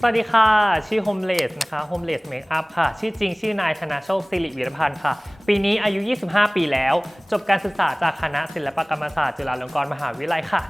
สวัสดีค่ะ ชื่อโฮมเลสนะคะโฮมเลสเมคอัพค่ะ ชื่อจริงชื่อนายธนาโชคสิริวิรพันธ์ค่ะ ปีนี้อายุ 25 ปีแล้ว จบการศึกษาจากคณะศิลปกรรมศาสตร์จุฬาลงกรณ์มหาวิทยาลัยค่ะ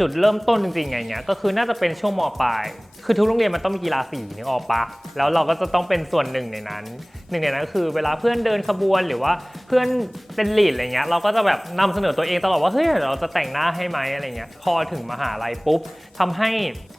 จุดเริ่มต้นจริงๆไงเนี้ยก็คือน่าจะเป็นช่วงมปลาย คือทุกโรงเรียนมันต้องมีกีฬาสีนึกออกปะแล้วเราก็จะต้องเป็นส่วนหนึ่งในนั้น หนึ่งในนั้นก็คือเวลาเพื่อนเดินขบวนหรือว่าเพื่อนเป็นลีดอะไรเงี้ยเราก็จะแบบนำเสนอตัวเองตลอดว่าเฮ้ยเราจะแต่งหน้าให้ไหมอะไรเงี้ยพอถึงมหาลัยปุ๊บทำให้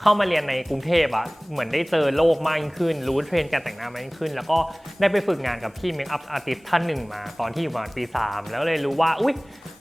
เข้ามาเรียนในกรุงเทพอะเหมือนได้เจอโลกมากยิ่งขึ้น รู้เทรนด์การแต่งหน้ามากยิ่งขึ้น แล้วก็ได้ไปฝึกงานกับพี่เมคอัพอาร์ติสท่านหนึ่งมา ตอนที่อยู่ประมาณปี 3 แล้วเลยรู้ว่าอุ้ย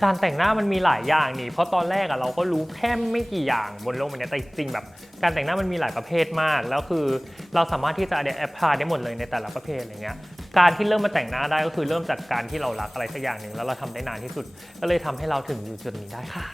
การแต่งหน้ามันมีหลายอย่างนี่เพราะตอนแรกอะเราก็รู้แค่ไม่กี่อย่างบนโลกใบนี้แต่จริงแบบ การแต่งหน้ามันมีหลายประเภทมาก แล้วคือเราสามารถที่จะแอพพลายได้หมดเลยในแต่ละประเภทอะไรเงี้ยการที่เริ่มมาแต่งหน้าได้ก็คือเริ่มจากการที่เรารักอะไรสักอย่างหนึ่งแล้วเราทำได้นานที่สุด ก็เลยทำให้เราถึงอยู่จุดนี้ได้ค่ะ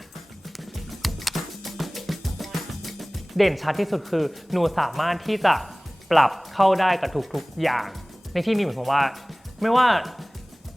เด่นชัดที่สุดคือหนูสามารถที่จะปรับเข้าได้กับทุกๆอย่าง ในที่นี้หมายความว่า ไม่ว่า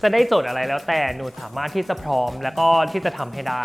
จะได้โจทย์อะไรแล้วแต่หนูสามารถที่จะพร้อม แล้วก็ที่จะทำให้ได้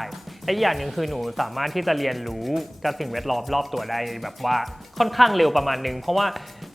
และอีกอย่างหนึ่งคือหนูสามารถที่จะเรียนรู้กับสิ่งแวดล้อมรอบตัวได้แบบว่าค่อนข้างเร็วประมาณนึง เพราะว่า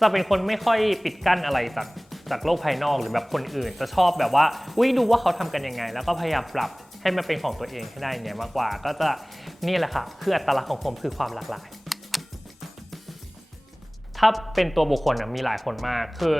จะเป็นคนไม่ค่อยปิดกั้นอะไรจากจากโลกภายนอกหรือแบบคนอื่น จะชอบแบบว่าอุ้ยดูว่าเขาทำกันยังไง แล้วก็พยายามปรับให้มันเป็นของตัวเองให้ได้เนี่ยมากกว่า ก็จะนี่แหละค่ะคืออัตลักษณ์ของผมคือความหลากหลาย ถ้าเป็นตัวบุคคลนะมีหลายคนมากคือ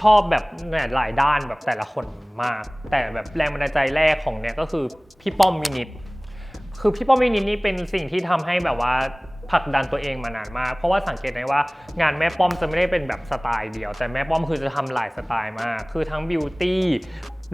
ชอบแบบนี่ยหลายด้านแบบแต่ละคนมาก แต่แบบแรงบันดาลใจแรกของเนี่ยก็คือพี่ป้อมมินิท คือพี่ป้อมมินิทนี่เป็นสิ่งที่ทำให้แบบว่าผลักดันตัวเองมานานมาก เพราะว่าสังเกตได้ว่างานแม่ป้อมจะไม่ได้เป็นแบบสไตล์เดียว แต่แม่ป้อมคือจะทำหลายสไตล์มาก คือทั้งบิวตี้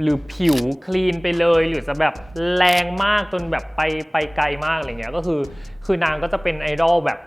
หรือผิวคลีนไปเลย หรือจะแบบแรงมากจนแบบไปไปไกลมากอะไรเงี้ยก็คือ คือนางก็จะเป็นไอดอลแบบ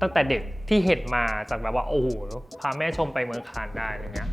ตั้งแต่เด็กที่เห็นมาจากแบบว่าโอ้โหพาแม่ชมไปเมืองคานได้อะไรเงี้ย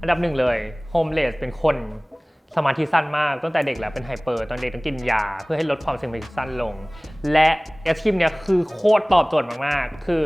อันดับหนึ่งเลยโฮมเลสเป็นคน สมาธิสั้นมากตั้งแต่เด็กแล้วเป็นไฮเปอร์ตอนเด็กต้องกินยา เพื่อให้ลดความสมาธิสั้นลง และอาชีพเนี้ยคือโคตรตอบโจทย์มากๆ คือ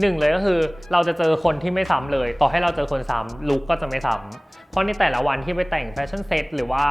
หนึ่งเลยก็คือเราจะเจอคนที่ไม่ซ้ำเลย ต่อให้เราเจอคนซ้ำลุกก็จะไม่ซ้ำเพราะในแต่ละวันที่ไปแต่งแฟชั่นเซตหรือว่า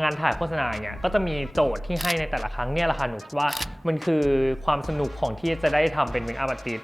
งานถ่ายโฆษณาเนี่ยก็จะมีโจทย์ที่ให้ในแต่ละครั้งเนี่ยแหละค่ะหนูคิดว่ามันคือความสนุกของที่จะได้ทำเป็นเมคอัพอาร์ติส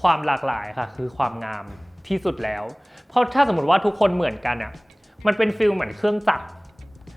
ความหลากหลายค่ะคือความงามที่สุดแล้ว เพราะถ้าสมมติว่าทุกคนเหมือนกันอะมันเป็นฟิลเหมือนเครื่องจักร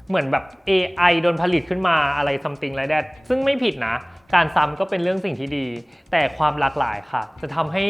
เหมือนแบบ AI โดนผลิตขึ้นมาอะไร something ไร like that ซึ่งไม่ผิดนะ การซ้ำก็เป็นเรื่องสิ่งที่ดี แต่ความหลากหลายค่ะ จะทำให้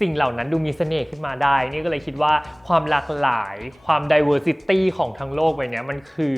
สิ่งเหล่านั้นดูมีเสน่ห์ขึ้นมาได้ นี่ก็เลยคิดว่าความหลากหลาย ความ diversity ของทั้งโลกใบเนี้ยมันคือ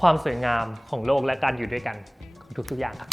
ความสวยงามของโลกและการอยู่ด้วยกันของทุกๆอย่างค่ะ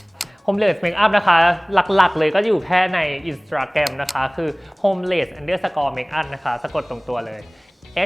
homeless makeup นะคะ หลักๆ เลยก็อยู่แค่ใน Instagram นะคะ คือ homeless underscore makeup นะคะ สะกดตรงตัวเลย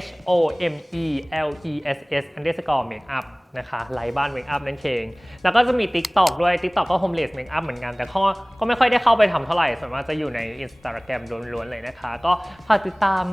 H O M E L E S S underscore makeup นะคะไลบ้าน make up นั่นเอง แล้วก็จะมี TikTok ด้วย TikTok ก็ homeless make up เหมือนกัน แต่ก็ก็ไม่ค่อยได้เข้าไปทำเท่าไหร่ส่วนมากจะอยู่ใน Instagram ล้วนๆ เลยนะคะ ก็ฝากติดตาม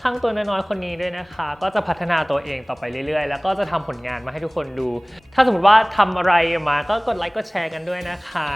ช่างตัวน้อยๆ คนนี้ด้วยนะคะ ก็จะพัฒนาตัวเองต่อไปเรื่อยๆ แล้วก็จะทำผลงานมาให้ทุกคนดู ถ้าสมมติว่าทำอะไรมาก็กดไลค์กดแชร์กันด้วยนะคะ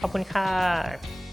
ขอบคุณค่ะ